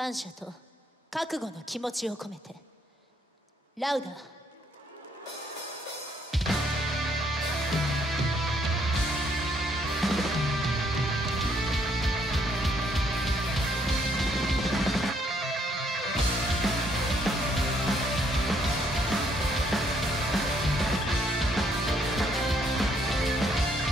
感謝と覚悟の気持ちを込めて。ラウダ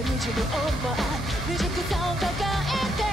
ー自分を未熟さを抱えて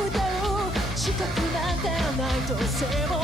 歌う資格なんてないとせを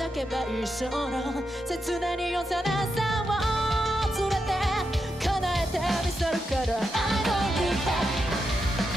砕けば一生の切なに幼さを連れて叶えてみせるから。I don't give up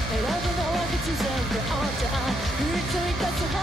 選ぶのは必然でおったいついた素肌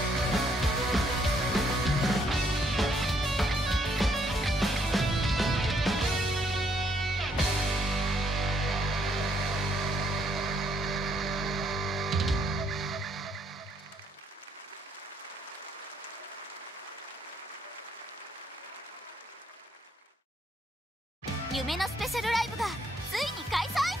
夢のスペシャルライブがついに開催。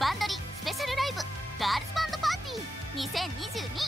バンドリスペシャルライブガールズバンドパーティー2022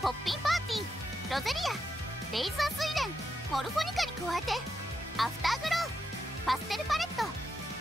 ポッピンパーティーロゼリアレイズアスイレンモルフォニカに加えてアフターグロウパステルパレット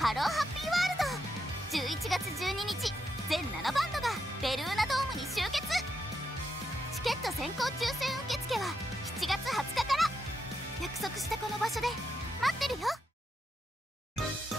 ハローハッピーワールド。11月12日全7バンド。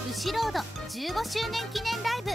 ウシロード15周年記念ライブ。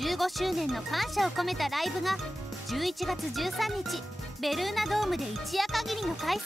15周年の感謝を込めたライブが11月13日ベルーナドームで一夜限りの開催。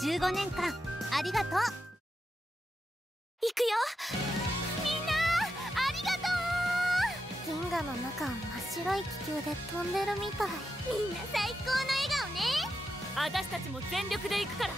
15年間ありがとう。行くよ。みんなありがと銀河の中を真っ白い気球で飛んでるみたい。うみんな最高の笑顔ね。私たちも全力で行くから。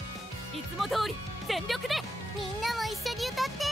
いつも通り全力で。みんなも一緒に歌って。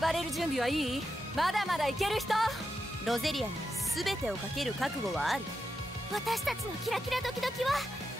暴れる準備はいい？まだまだいける人？ロゼリアに全てをかける覚悟はある。私たちのキラキラドキドキは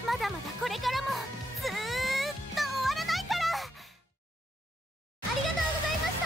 まだまだこれからもずっと終わらないから。ありがとうございまし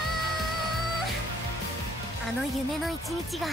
た。あの夢の一日が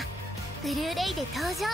ブルーレイで登場。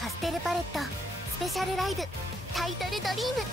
パステルパレットスペシャルライブタイトルドリーム。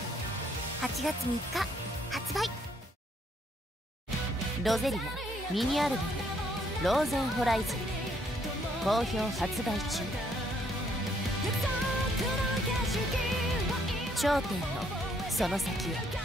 8月3日発売。ロゼリアミニアルバム「ローゼンホライズン」好評発売中。頂点のその先へ。